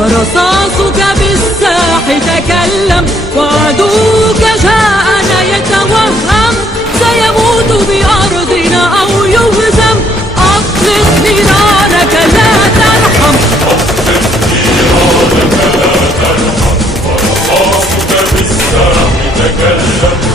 ترحم فرصاصك بالساح تكلم وعدوك جاءنا يتوهم. سيموت بأرضنا أو يهزم. أطلق نيرانك لا ترحم.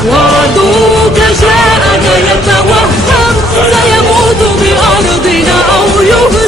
وعدوك جاءنا يتوهم. سيموت بأرضنا أو يهزم.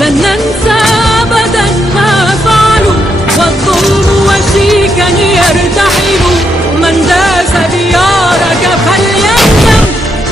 لن ننسى أبدا ما فعلوا والظلم وشيكا يرتحل من داس ديارك فليندم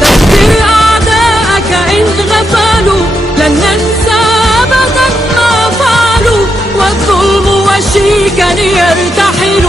ذكر أعداءك إن غفلوا. لن ننسى أبدا ما فعلوا والظلم وشيكا يرتحل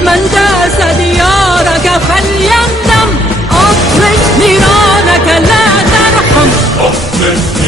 من داس ديارك فليندم أطلق نيرانك لا ترحم. أطلق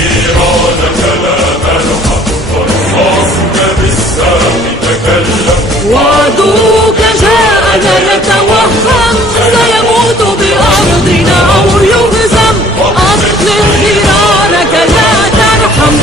وعدوك جاءنا يتوهم سيموت بأرضنا أو يهزم. أطلق نيرانك لا ترحم.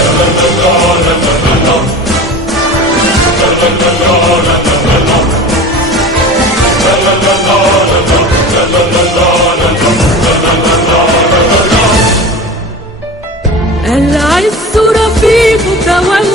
العز رفيقك والأمل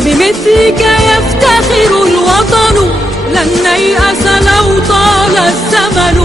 وبمثلك يفتخر الوطن. لن نيأس لو طال الزمن.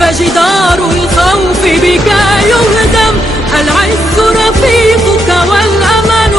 فجدار الخوف بك يهدم. العز رفيقك والأمل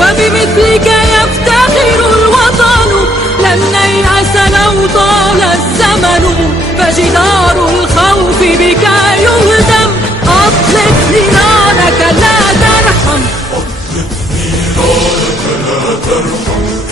وبمثلك يفتخر الوطن. لن نيأس لو طال الزمن. فجدار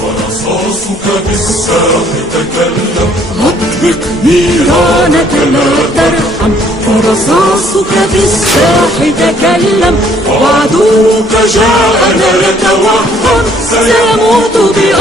فرصاصك بالساح تكلم. أطلق نيرانك لا ترحم فرصاصك بالساح تكلم. وعدوك جاءنا يتوهم سيموت بأرضنا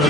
لا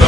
لا